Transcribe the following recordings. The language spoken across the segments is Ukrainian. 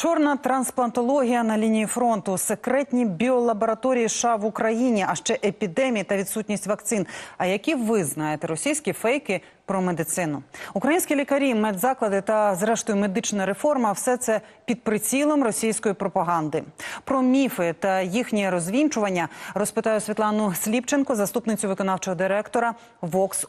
Чорна трансплантологія на лінії фронту, секретні біолабораторії США в Україні, а ще епідемії та відсутність вакцин. А які ви знаєте російські фейки про медицину? Українські лікарі, медзаклади та, зрештою, медична реформа все це під прицілом російської пропаганди. Про міфи та їхнє розвінчування розпитаю Світлану Сліпченко, заступницю виконавчого директора Вокс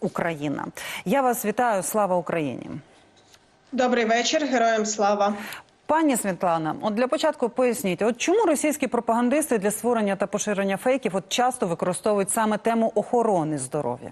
Україна. Я вас вітаю. Слава Україні! Добрий вечір, героям слава. Пані Світлана, от для початку поясніть, от чому російські пропагандисти для створення та поширення фейків от часто використовують саме тему охорони здоров'я?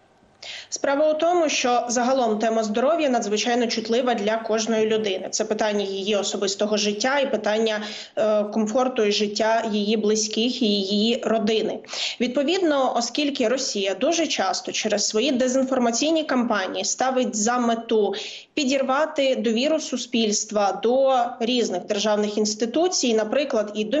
Справа у тому, що загалом тема здоров'я надзвичайно чутлива для кожної людини. Це питання її особистого життя і питання е, комфорту і життя її близьких і її родини. Відповідно, оскільки Росія дуже часто через свої дезінформаційні кампанії ставить за мету підірвати довіру суспільства до різних державних інституцій, наприклад, і до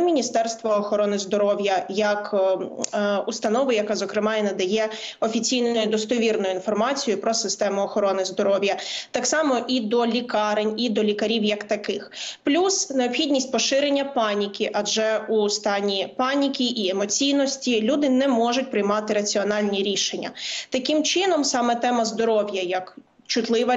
Міністерства охорони здоров'я, як е, е, установи, яка зокрема і надає офіційної достовірної інформацію про систему охорони здоров'я, так само і до лікарень, і до лікарів як таких. Плюс необхідність поширення паніки, адже у стані паніки і емоційності люди не можуть приймати раціональні рішення. Таким чином, саме тема здоров'я як Чутлива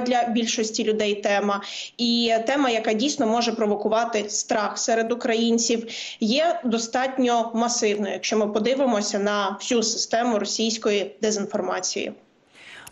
для більшості людей тема, і тема, яка дійсно може провокувати страх серед українців, є достатньо масивною, якщо ми подивимося на всю систему російської дезінформації.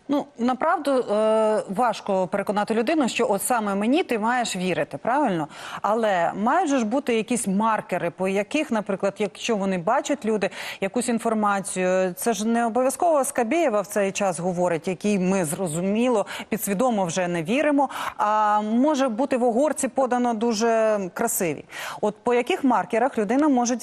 Ну направду е, важко переконати людину, що от саме мені ти маєш вірити, правильно? Але мають же ж бути якісь маркери, по яких, наприклад, якщо вони бачать люди якусь інформацію, це ж не обов'язково Скабєєва в цей час говорить, який ми зрозуміло підсвідомо вже не віримо. А може бути в огорці подано дуже красиві. От по яких маркерах людина може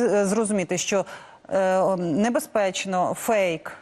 е, зрозуміти, що е, небезпечно, фейк.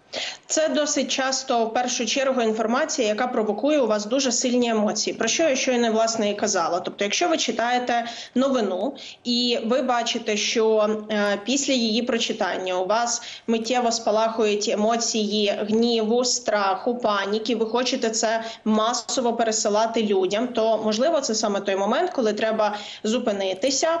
Це досить часто в першу чергу інформація, яка провокує у вас дуже сильні емоції. Про що я щойно власне і казала. Тобто, якщо ви читаєте новину і ви бачите, що е, після її прочитання у вас миттєво спалахують емоції гніву, страху, паніки, ви хочете це масово пересилати людям, то можливо це саме той момент, коли треба зупинитися,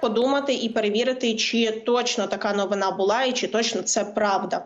подумати і перевірити, чи точно така новина була, і чи точно це правда.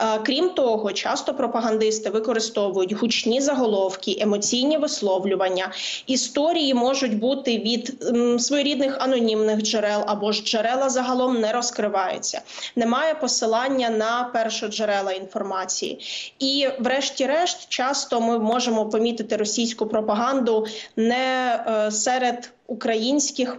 Е, крім того, часто пропагандисти використовують гучні заголовки, емоційні висловлювання. Історії можуть бути від своєрідних анонімних джерел або ж джерела загалом не розкриваються. Немає посилання на першоджерела інформації. І, врешті-решт, часто ми можемо помітити російську пропаганду не е, серед українських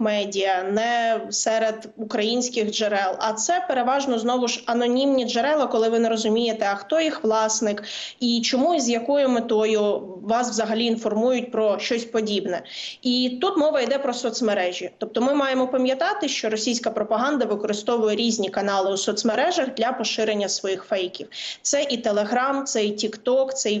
медіа, не серед українських джерел. А це переважно знову ж анонімні джерела, коли ви не розумієте, а хто їх власник і чому і з якою метою вас взагалі інформують про щось подібне. І тут мова йде про соцмережі. Тобто, ми маємо пам'ятати, що російська пропаганда використовує різні канали у соцмережах для поширення своїх фейків. Це і Телеграм, це і Тікток, це і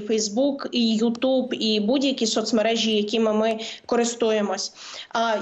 Фейсбук, і Ютуб, і будь-які соцмережі, якими ми користуємось.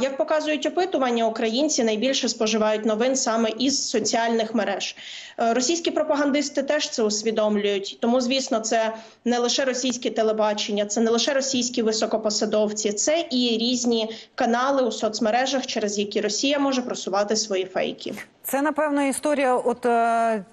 Як показують опитування, українці найбільше споживають новин саме із соціальних мереж. Е, Російські пропагандисти теж це усвідомлюють. Тому, звісно, це не лише російське телебачення, це не лише російські високопосадовці, це і різні канали у соцмережах, через які Росія може просувати свої фейки. Це напевно історія. От е,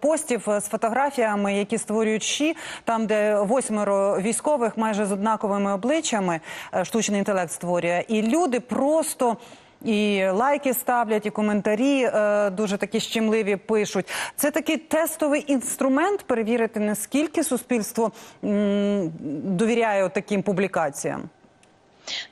постів з фотографіями, які створюють ШІ, там де восьмеро військових майже з однаковими обличчями е, штучний інтелект створює, і люди просто. І лайки ставлять, і коментарі е, дуже такі щемливі пишуть. Це такий тестовий інструмент перевірити, наскільки суспільство м, довіряє таким публікаціям.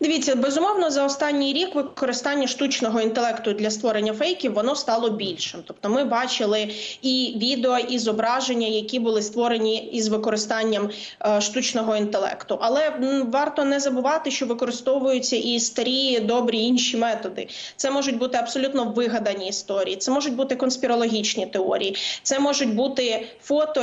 Дивіться, безумовно, за останній рік використання штучного інтелекту для створення фейків воно стало більшим. Тобто, ми бачили і відео, і зображення, які були створені із використанням е, штучного інтелекту. Але варто не забувати, що використовуються і старі добрі інші методи. Це можуть бути абсолютно вигадані історії, це можуть бути конспірологічні теорії, це можуть бути фото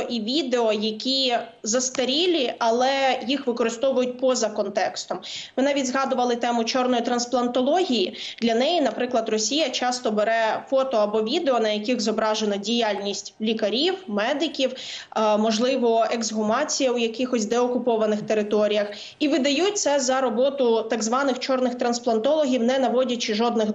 і відео, які застарілі, але їх використовують поза контекстом. Ви навіть навіть згадували тему чорної трансплантології. Для неї, наприклад, Росія часто бере фото або відео, на яких зображена діяльність лікарів, медиків, е, можливо, ексгумація у якихось деокупованих територіях, і видають це за роботу так званих чорних трансплантологів, не наводячи жодних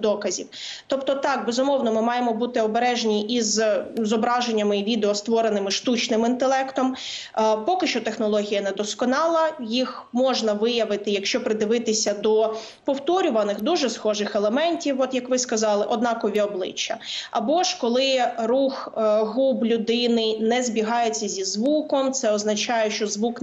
доказів. Тобто, так безумовно, ми маємо бути обережні із зображеннями і відео, створеними штучним інтелектом. Е, Поки що технологія недосконала, їх можна виявити, якщо придивитися до повторюваних дуже схожих елементів, от як ви сказали, однакові обличчя. Або ж коли рух е, губ людини не збігається зі звуком, це означає, що звук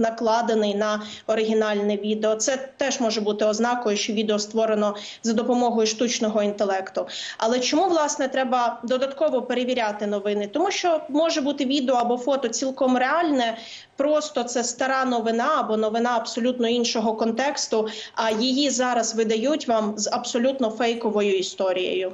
накладений на оригінальне відео. Це теж може бути ознакою, що відео створено за допомогою штучного інтелекту. Але чому власне треба додатково перевіряти новини? Тому що може бути відео або фото цілком реальне, просто це стара новина або новина абсолютно іншого контексту. А її зараз видають вам з абсолютно фейковою історією.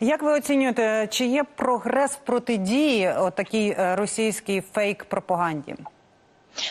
Як ви оцінюєте, чи є прогрес в протидії такій російській фейк-пропаганді?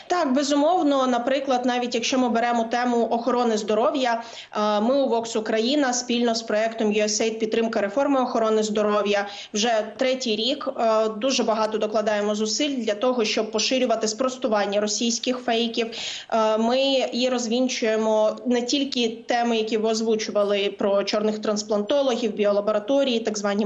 Так, безумовно, наприклад, навіть якщо ми беремо тему охорони здоров'я, е, ми у Vox Україна спільно з проектом USAID підтримка реформи охорони здоров'я вже третій рік е, дуже багато докладаємо зусиль для того, щоб поширювати спростування російських фейків. Е, Ми і розвінчуємо не тільки теми, які ви озвучували про чорних трансплантологів, біолабораторії, так звані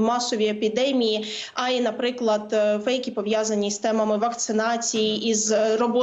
масові епідемії, а й, наприклад, фейки пов'язані з темами вакцинації із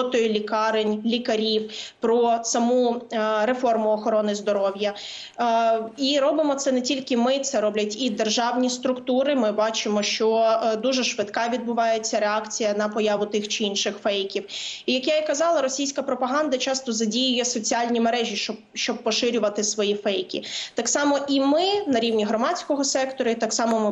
роботою лікарень, лікарів, про саму е, реформу охорони здоров'я. Е, І робимо це не тільки ми, це роблять і державні структури. Ми бачимо, що е, дуже швидка відбувається реакція на появу тих чи інших фейків. І як я і казала, російська пропаганда часто задіює соціальні мережі, щоб, щоб поширювати свої фейки. Так само і ми на рівні громадського сектору, і так само ми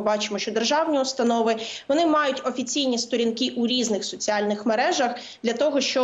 бачимо, що державні установи вони мають офіційні сторінки у різних соціальних мережах для того, щоб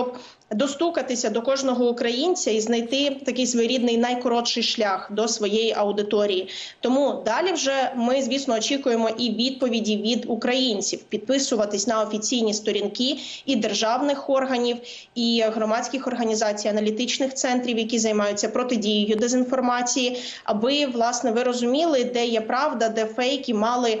достукатися до кожного українця і знайти такий своєрідний найкоротший шлях до своєї аудиторії. Тому далі вже ми, звісно, очікуємо і відповіді від українців підписуватись на офіційні сторінки і державних органів, і громадських організацій, аналітичних центрів, які займаються протидією дезінформації, аби власне ви розуміли, де є правда, де фейки мали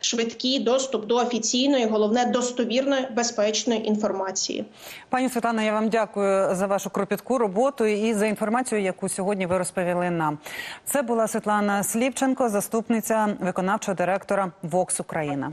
швидкий доступ до офіційної, головне достовірної безпечної інформації. Пані Світлана, я вам дякую за вашу кропітку роботу і за інформацію, яку сьогодні ви розповіли нам. Це була Світлана Сліпченко, заступниця виконавчого директора Вокс Україна.